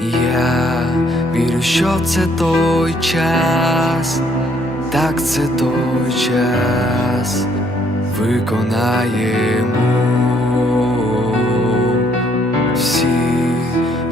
Я вірю, що це той час, так це той час. Виконаємо всі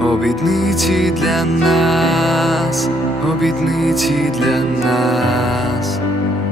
обітниці для нас, обітниці для нас,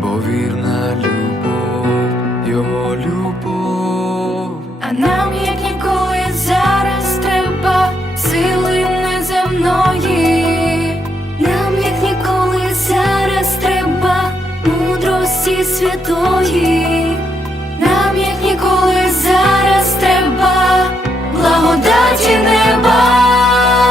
бо вірна любов,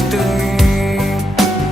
віриш ти,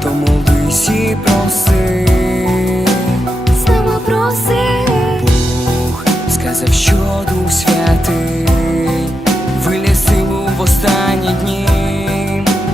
то молись і проси. Знову проси, Бог сказав, що Дух Святий виліз силу в останні дні,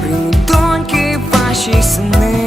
приймуть доньки ваші сни.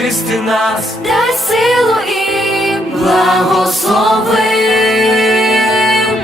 Очисти нас. дай силу і благослови.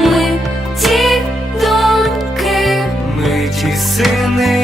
Ми ті доньки, Ми ті сини,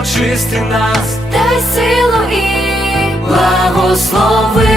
очисти нас. дай силу і благослови.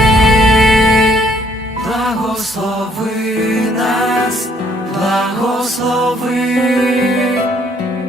Благослови нас, благослови,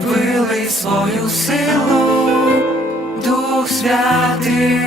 вилий свою силу, Святий,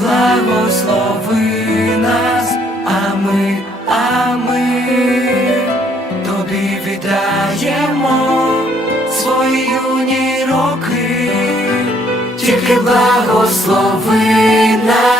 благослови нас, а ми, а ми тобі віддаємо свої юні роки, тільки благослови нас.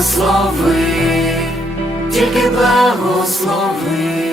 Благослови тільки благослови.